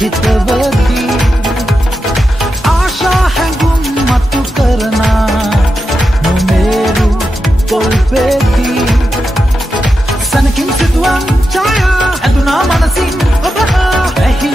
हितवती आशा है गुम मत करना मेरू तोलपेती سنكن سدوان جايا عندنا مناسين وبها هي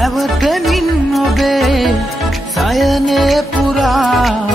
නැවතනින් ඔබේ සයනේ පුරා.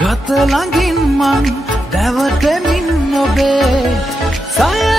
ගත ළඟින් මං දැවටමින් ඔබේ සයනේ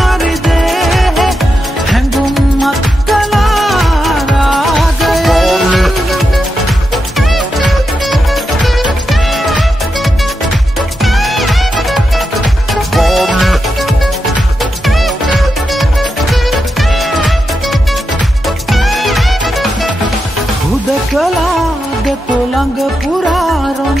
කලාද තොළඟ පුරාරොන්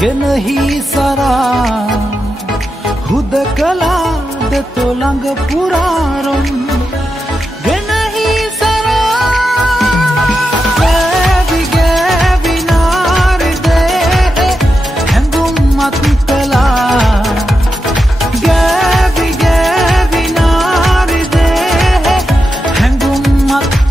ගෙනහි සරා. හුද කලාද තොළඟ පුරාරොන්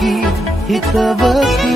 යාගේ හිතවති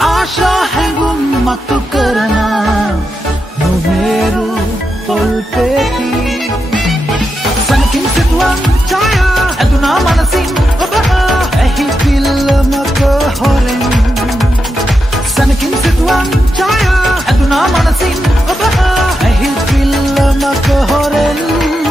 ආශා හැඟුම් මතු කරන නොමේරු තොල්පෙති සනකින් සිතුවම් ඡායා ඇදුනා මනසින් ඔබ ඇහි පිල්ලමක හොරෙන් සනකින් සිතුවම් ඡායා ඇදුනා මනසින් ඔබ ඇහි පිල්ලමක හොරෙන්